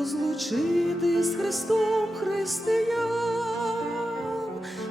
розлучити з Христом Християн,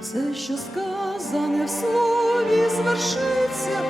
все, що сказане в слові, звершиться,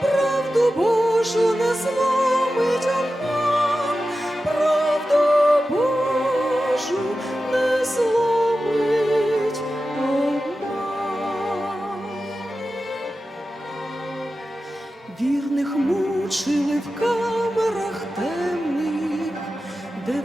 правду Божу не зломить обман, правду Божу не зломить обман. Вірних мучили в камерах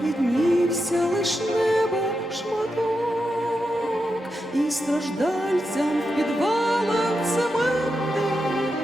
виднівся лиш неба шматок, і страждальцям в підвалах цементних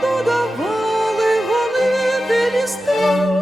додавали вони строк,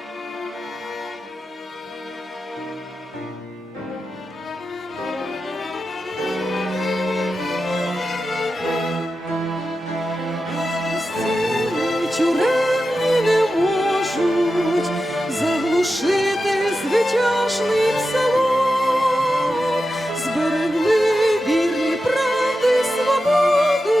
заглушити звитяжний псалом, зберегли вірні правди свободу,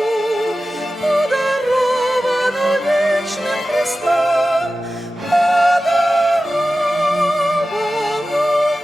подаровану вічним Христом, подаровану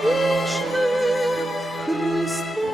вічним Христом.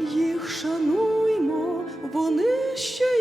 Їх шануймо, вони ще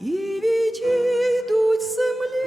і відійдуть з землі.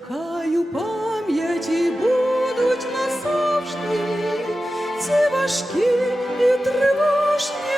Хай у пам'яті будуть назавжди ці важкі і тривожні